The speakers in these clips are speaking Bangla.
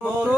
Oh,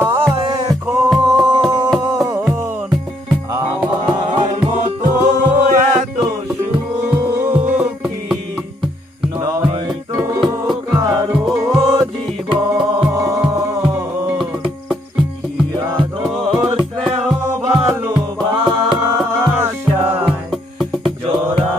জরা